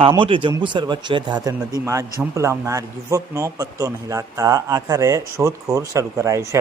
આમોદ જંબુસર વચ્ચે ધાધર નદીમાં જંપ લાવનાર યુવકનો પત્તો નહીં લાગતા આખરે શોધખોળ શરૂ કરાઈ છે.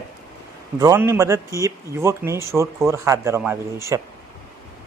ડ્રોનની મદદથી યુવકની શોધખોળ હાથ ધરવામાં આવી રહી છે.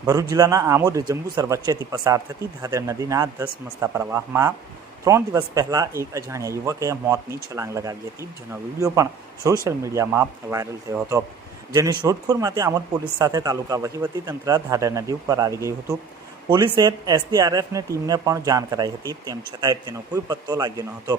ભરૂચ જિલ્લાના આમોદ જંબુસર વચ્ચેથી પસાર થતી ધાધર નદીના દસ મસ્તા પ્રવાહમાં ત્રણ દિવસ પહેલાં એક અજાણ્યા યુવકે મોતની છલાંગ લગાવી હતી. જેનો વીડિયો પણ સોશિયલ મીડિયામાં વાયરલ થયો હતો. જેની શોધખોળ માટે આમોદ પોલીસ સાથે તાલુકા વહીવટી તંત્ર ધાધર નદી ઉપર આવી ગયું હતું. પોલીસે એસડીઆરએફની ટીમને પણ જાણ કરાઈ હતી. તેમ છતાંય તેનો કોઈ પત્તો લાગ્યો ન હતો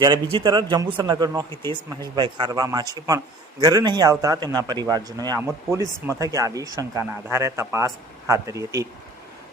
જ્યારે બીજી તરફ જંબુસરનગરનો હિતેશ મહેશભાઈ ખારવા માછી પણ ઘરે નહીં આવતા તેમના પરિવારજનોએ આમોદ પોલીસ મથકે આવી શંકાના આધારે તપાસ હાથ ધરી હતી.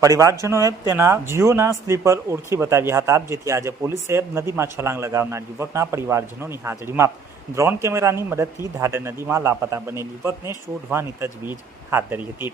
પરિવારજનોએ તેના જીઓના સ્લીપર ઓળખી બતાવ્યા હતા, જેથી આજે પોલીસે નદીમાં છલાંગ લગાવનાર યુવકના પરિવારજનોની હાજરીમાં ડ્રોન કેમેરાની મદદથી ધાડર નદીમાં લાપતા બનેલ યુવકને શોધવાની તજવીજ હાથ ધરી હતી.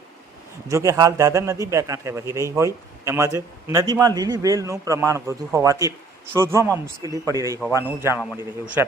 જોકે હાલ દાદર નદી બે કાંઠે વહી રહી હોય તેમજ નદીમાં લીલી વેલનું પ્રમાણ વધુ હોવાથી શોધવામાં મુશ્કેલી પડી રહી હોવાનું જાણવા મળી રહ્યું છે.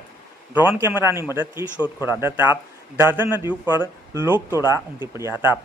ડ્રોન કેમેરાની મદદથી શોધખોળ આદરતા દાદર નદી ઉપર લોકટોળા ઉમટી પડ્યા હતા.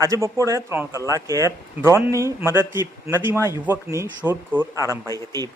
આજે બપોરે ત્રણ કલાકે ડ્રોનની મદદથી નદીમાં યુવકની શોધખોળ આરંભાઈ હતી.